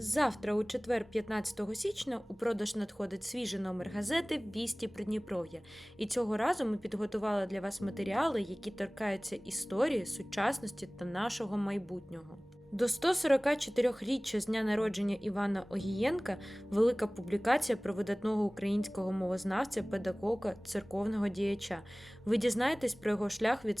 Завтра, у четвер, 15 січня, у продаж надходить свіжий номер газети «Вісті Придніпров'я. І цього разу ми підготували для вас матеріали, які торкаються історії, сучасності та нашого майбутнього. До 144-річчя з дня народження Івана Огієнка велика публікація про видатного українського мовознавця, педагога, церковного діяча. Ви дізнаєтесь про його шлях від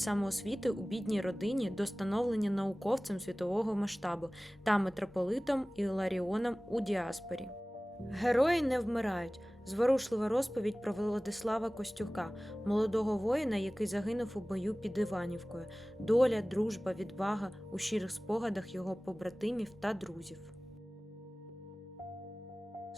самоосвіти у бідній родині до становлення науковцем світового масштабу та митрополитом Іларіоном у діаспорі. Герої не вмирають. Зворушлива розповідь про Владислава Костюка, молодого воїна, який загинув у бою під Іванівкою. Доля, дружба, відвага у щирих спогадах його побратимів та друзів.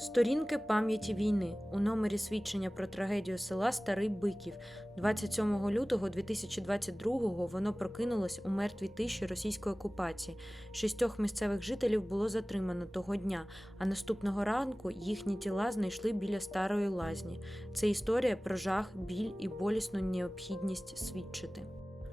Сторінки пам'яті війни у номері свідчення про трагедію села Старий Биків 27 лютого 2022-го воно прокинулось у мертвій тиші російської окупації. Шістьох місцевих жителів було затримано того дня, а наступного ранку їхні тіла знайшли біля старої лазні. Це історія про жах, біль і болісну необхідність свідчити.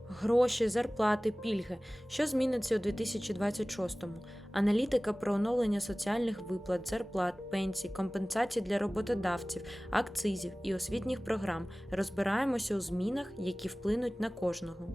Гроші, зарплати, пільги. Що зміниться у 2026-му? Аналітика про оновлення соціальних виплат, зарплат, пенсій, компенсацій для роботодавців, акцизів і освітніх програм. Розбираємося у змінах, які вплинуть на кожного.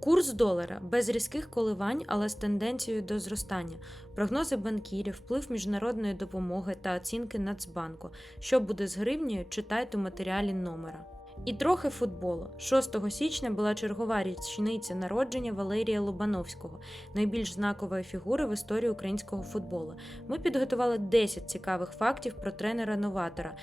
Курс долара без різких коливань, але з тенденцією до зростання. Прогнози банкірів, вплив міжнародної допомоги та оцінки Нацбанку. Що буде з гривнею, читайте у матеріалі номера. І трохи футболу. 6 січня була чергова річниця народження Валерія Лобановського, найбільш знакової фігури в історії українського футболу. Ми підготували 10 цікавих фактів про тренера-новатора,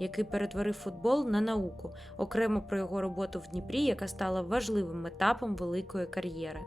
який перетворив футбол на науку, окремо про його роботу в Дніпрі, яка стала важливим етапом великої кар'єри.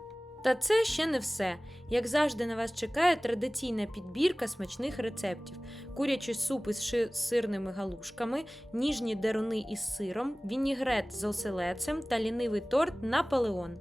Та це ще не все. Як завжди, на вас чекає традиційна підбірка смачних рецептів: курячий суп із ши- сирними галушками, ніжні деруни із сиром, вінігрет з оселецем та лінивий торт Наполеон.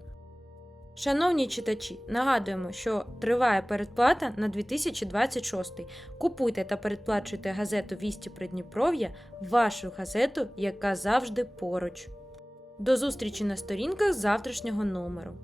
Шановні читачі, нагадуємо, що триває передплата на 2026. Купуйте та передплачуйте газету Вісті Придніпров'я, вашу газету, яка завжди поруч. До зустрічі на сторінках завтрашнього номеру.